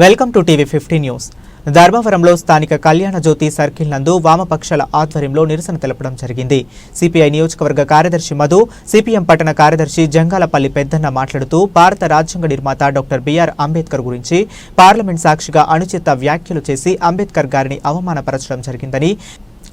Welcome to TV fifty news. ధర్మవరంలో స్థానిక కళ్యాణ జ్యోతి సర్కిల్ నందు వామపక్షాల ఆధ్వర్యంలో నిరసన తెలపడం జరిగింది. సిపిఐ నియోజకవర్గ కార్యదర్శి మధు సిపిఎం పట్టణ కార్యదర్శి జంగాలపల్లి పెద్దన్న మాట్లాడుతూ భారత రాజ్యాంగ నిర్మాత డాక్టర్ బిఆర్ అంబేద్కర్ గురించి పార్లమెంట్ సాక్షిగా అనుచిత వ్యాఖ్యలు చేసి అంబేద్కర్ గారిని అవమానపరచడం జరిగిందని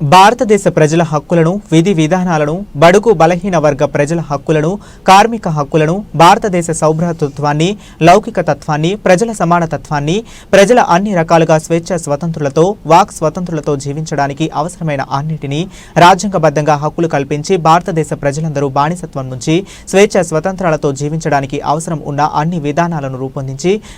భారతదేశ ప్రజల హక్కులను విధి విధానాలను బడుగు బలహీన వర్గ ప్రజల హక్కులను కార్మిక హక్కులను భారతదేశ సౌభ్రతత్వాన్ని లౌకిక తత్వాన్ని ప్రజల సమానతత్వాన్ని ప్రజల అన్ని రకాలుగా స్వేచ్ఛ స్వతంత్రులతో వాక్ స్వతంత్రులతో జీవించడానికి అవసరమైన అన్నిటినీ రాజ్యాంగబద్ధంగా హక్కులు కల్పించి భారతదేశ ప్రజలందరూ బానిసత్వం నుంచి స్వేచ్ఛ స్వతంత్రాలతో జీవించడానికి అవసరం ఉన్న అన్ని విధానాలను రూపొందించి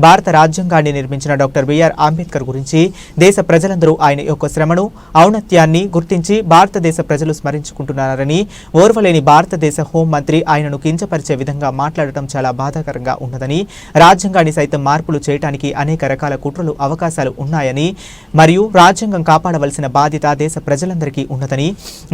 భారత రాజ్యాంగాన్ని నిర్మించిన డాక్టర్ బిఆర్ అంబేద్కర్ గురించి దేశ ప్రజలందరూ ఆయన యొక్క శ్రమను ఔన్నత్యాన్ని గుర్తించి భారతదేశ ప్రజలు స్మరించుకుంటున్నారని ఓర్వలేని భారతదేశ హోంమంత్రి ఆయనను కించపరిచే విధంగా మాట్లాడటం చాలా బాధాకరంగా ఉన్నదని రాజ్యాంగాన్ని సైతం మార్పులు చేయడానికి అనేక రకాల కుట్రలు అవకాశాలు ఉన్నాయని మరియు రాజ్యాంగం కాపాడవలసిన బాధ్యత దేశ ప్రజలందరికీ ఉన్నదని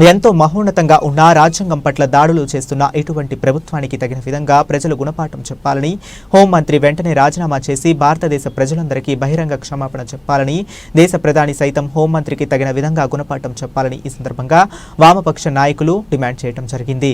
ఎంతో మహోన్నతంగా ఉన్న రాజ్యాంగం పట్ల దాడులు చేస్తున్న ఇటువంటి ప్రభుత్వానికి తగిన విధంగా ప్రజలు గుణపాఠం చెప్పాలని హోంమంత్రి వెంటనే రాజీనామా చేసి భారతదేశ ప్రజలందరికీ బహిరంగ క్షమాపణ చెప్పాలని దేశ ప్రధాని సైతం హోంమంత్రికి తగిన విధంగా గుణపాఠం చెప్పాలని ఈ సందర్భంగా వామపక్ష నాయకులు డిమాండ్ చేయడం జరిగింది.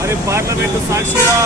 మరి పార్లమెంటు సాక్షిగా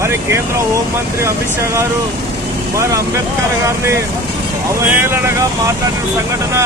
మరి కేంద్ర హోంమంత్రి అమిత్ షా గారు మరి అంబేద్కర్ గారిని అవహేళనగా మాట్లాడిన సంఘటన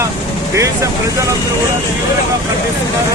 దేశ ప్రజలందరూ కూడా తీవ్రంగా ఖండిస్తున్నారు.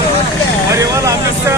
మరి ఇవాళ అమిత్ షా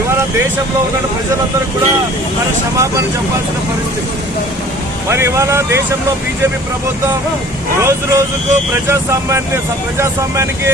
ఇవాళ దేశంలో ఉన్న ప్రజలందరూ కూడా మరి క్షమాపణ చెప్పాల్సిన పరిస్థితి. మరి ఇవాళ దేశంలో బీజేపీ ప్రభుత్వం రోజు రోజుకు ప్రజాస్వామ్యాన్ని ప్రజాస్వామ్యానికి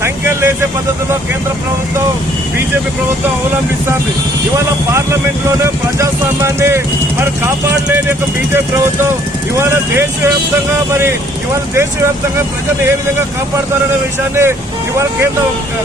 సంఖ్యలు వేసే పద్ధతిలో కేంద్ర ప్రభుత్వం బీజేపీ ప్రభుత్వం అవలంబిస్తుంది. ఇవాళ పార్లమెంట్లోనే ప్రజాస్వామ్యాన్ని మరి కాపాడలేని యొక్క బీజేపీ ప్రభుత్వం ఇవాళ దేశవ్యాప్తంగా మరి ఇవాళ దేశవ్యాప్తంగా ప్రజలు ఏ విధంగా కాపాడుతారనే విషయాన్ని ఇవాళ కేంద్ర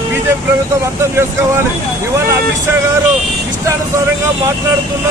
బీజేపీ ప్రభుత్వం అర్థం చేసుకోవాలి. ఇవాళ అమిత్ షా గారు ఇష్టానుసారంగా మాట్లాడుతున్న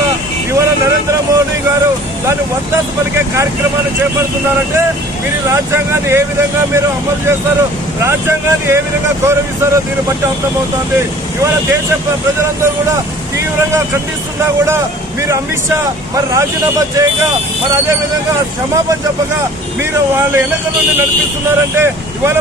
ఇవాళ నరేంద్ర మోడీ గారు దాన్ని వత్తాసు పలికే కార్యక్రమాన్ని చేపడుతున్నారంటే మీరు రాజ్యాంగాన్ని ఏ విధంగా మీరు అమలు చేస్తారు రాజ్యాంగాన్ని ఏ విధంగా గౌరవిస్తారో దీన్ని బట్టి అర్థమవుతోంది. ఇవాళ దేశ ప్రజలందరూ కూడా తీవ్రంగా ఖండిస్తున్నా కూడా మీరు అమిత్ షా మరి రాజీనామా చేయక మరి అదే విధంగా క్షమాపణ చెప్పగా మీరు వాళ్ళ ఎన్నికల నుండి నడిపిస్తున్నారంటే ఇవాళ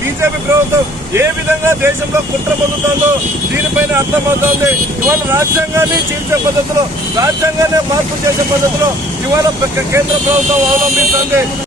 బీజేపీ ప్రభుత్వం ఏ విధంగా దేశంలో కుట్ర పొందుతుందో దీనిపైన అర్థమవుతోంది. ఇవాళ రాజ్యాంగాన్ని చీల్చే పద్ధతిలో రాజ్యాంగాన్ని మార్పు చేసే పద్ధతిలో ఇవాళ కేంద్ర ప్రభుత్వం అవలంబిస్తుంది.